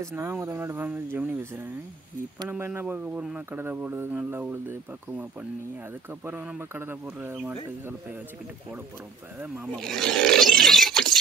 நான் உங்கள் தமிழ்நாடு ஃபேமிலி ஜெமினி பேசுகிறேன் இப்போ நம்ம என்ன பார்க்க போகிறோம்னா கடலை போடுறதுக்கு நல்லா உழுது பக்குவமாக பண்ணி அதுக்கப்புறம் நம்ம கடலை போடுற மாட்டுக்கு கலப்பையை வச்சுக்கிட்டு போட போகிறோம் இப்போ மாமா போடுறோம்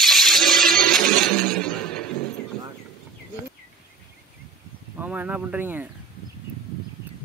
மாமா என்ன பண்ணுறீங்க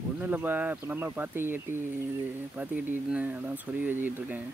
ஒன்றும் இல்லைப்பா. இப்போ நம்ம பாத்தி கட்டி இது பாத்தி கட்டிக்கிட்டு அதான் சொருவி வச்சுக்கிட்டு இருக்கேன்.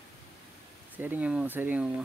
சரிங்க மாமா சரிங்க மாமா.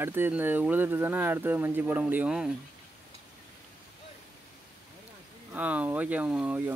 அடுத்து இந்த உழுதுட்டு தானே அடுத்து மஞ்சி போட முடியும். ஆ ஓகே மாமா ஓகே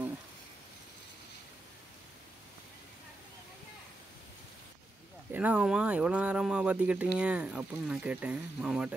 என்ன ஆமா எவ்வளோ நேரமாக பார்த்து கேட்டீங்க அப்படின்னு நான் கேட்டேன் மாமாட்ட.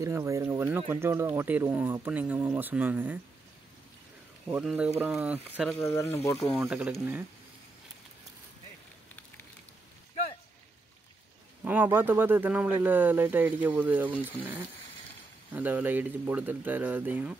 இருங்கப்பா இருங்க இன்னும் கொஞ்சோண்டு தான் ஓட்டிடுவோம் அப்படின்னு எங்கள் மாமா சொன்னாங்க. ஓட்டினதுக்கப்புறம் சிறத்தை தானே போட்டுருவோம் டக்கு டக்குன்னு. ஆமாம் பார்த்து பார்த்து தென்னாமலையில் லைட்டாக இடிக்க போகுது அப்படின்னு சொன்னேன். அந்த வேலை இடித்து போட்டு தள்ளிட்டாரு அதையும்.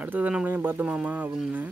அடுத்த தென்னாமலையும் பார்த்து மாமா அப்படின்னு.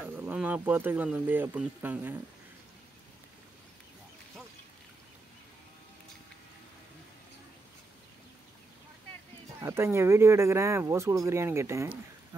அதெல்லாம் நான் பார்த்துக்கிறேன் தம்பி அப்படின்ட்டாங்க அத்தை இங்கே வீடியோ எடுக்கிறேன். போஸ் கொடுக்குறியான்னு கேட்டேன்.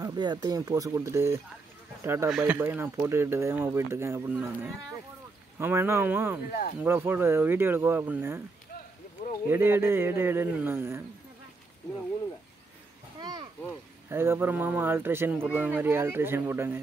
அப்படியே அத்தையும் போஸ் கொடுத்துட்டு டாட்டா பை பை நான் போட்டுக்கிட்டு வேகமாக போயிட்டுருக்கேன் அப்படின்னாங்க ஆமாம் என்ன ஆமாம் உங்களை ஃபோட்டோ வீடியோ எடுக்கவா அப்படின்னேன் எடு எடு எடு எடுன்னாங்க அதுக்கப்புறம் மாமா ஆல்ட்ரேஷன் போடுற மாதிரி ஆல்ட்ரேஷன் போட்டாங்க.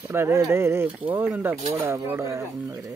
போடா டே டேய் டே போதுண்டா போடா போடா அப்படின்னாரு.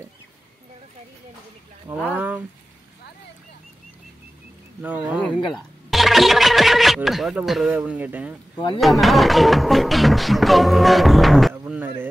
ஆமாம் என்ன மாமா ஒரு பாட்டை போடுறது அப்படின்னு கேட்டேன். அப்படின்னாரு.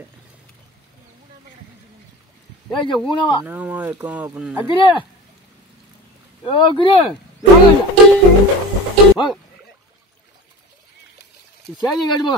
என்னமா வைக்கும் அப்படின்னு. சேதி கட்டுமா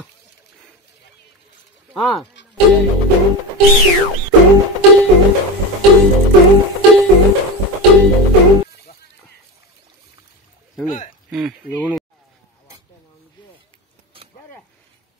ஆ. சொல்லு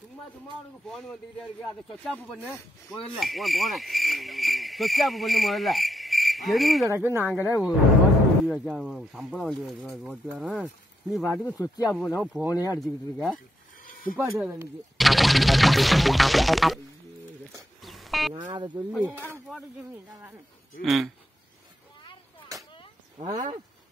சும்மா சும்மா உனக்கு போன் வந்துக்கிட்டே இருக்கு அதை சொச் ஆஃப் பண்ணு முதல்ல உன் போன சொச் ஆஃப் பண்ணு முதல்ல தெருவு கிடக்கு நாங்களே ஒரு வண்டி வச்சா சம்பளம் வண்டி வைக்கிறோம் ஓட்டி வரோம் நீ பாட்டுக்கு சுவிட்ச் ஆஃப் பண்ணாம போனே அடிச்சுக்கிட்டு இருக்க துப்பாட்டு அதை நான் அதை சொல்லி போட்டு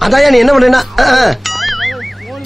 அதான் நீ என்ன பண்றேன்னா ஆ,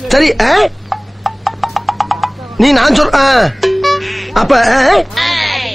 சரி ஆ? நீ நான் சொல் ஆ. அப்ப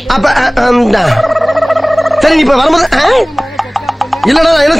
அப்ப சரி நீ இப்ப வரும்போது இல்லடா நான் என்ன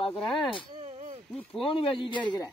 பாக்குறேன் நீ போன் பேசிக்கிட்டே இருக்கிற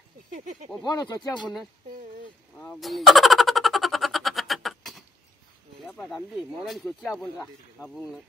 போன சொச்சா பொண்ணு ஏப்பா தம்பி? முதல்ல சொச்சா பண்றா அப்படின்னு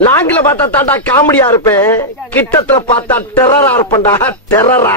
லாங்கில பார்த்தா தாண்டா காமெடியா இருப்பேன். கிட்டத்துல பார்த்தா டெரரா இருப்பேன்டா. டெரரா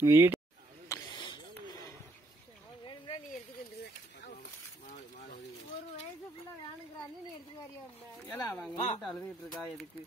வீடு. அழுதுகிட்டு இருக்கா எதுக்கு?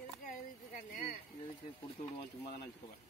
இருக்கு அழுதுட்டு இருக்கானே? எதுக்கு கொடுத்து விடுவோம் சும்மா தானே வச்சுக்கோவேன்.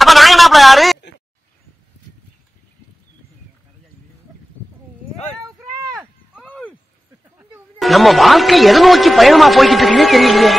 அப்ப நாங்க என்ன யாரு நம்ம வாழ்க்கை எதை நோக்கி பயணமா போய்கிட்டு இருக்குன்னே தெரியலையே.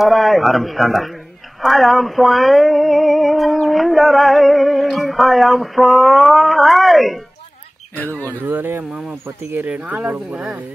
ஆரம்பிச்சிட்டாண்டா I am flying in the rain. I am flying. ஒரு வேலையா மாமா பத்திக்கீரை எடுத்து போட போறாரு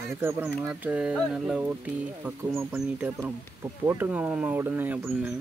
அதுக்கப்புறம் மாட்டை நல்லா ஓட்டி பக்குவமாக பண்ணிட்டு அப்புறம் இப்போ போட்டுருங்க மாமா உடனே அப்படின்னு.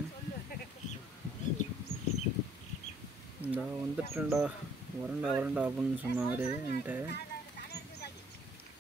இந்தா வந்துட்டேன்டா. வரண்டா வரண்டா அப்படின்னு சொன்னார் என்கிட்ட.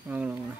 வாங்கலாம் வாங்க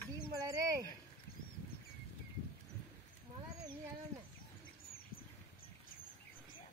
டீ மலரே.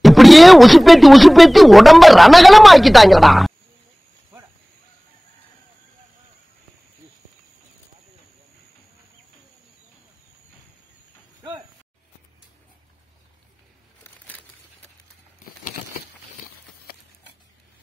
இப்படியே உசுப்பேத்தி உசுப்பேத்தி உடம்ப ரணகலம் ஆக்கிட்டாங்கடா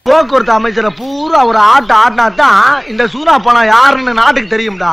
போக்குவரத்து அமைச்சரை பூரா ஒரு ஆட்ட ஆட்டினா தான் இந்த சூனா பணம் யாருன்னு நாட்டுக்கு தெரியும்டா.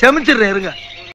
செமிச்சிடுறேன் இருங்க.